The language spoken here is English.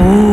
Ooh.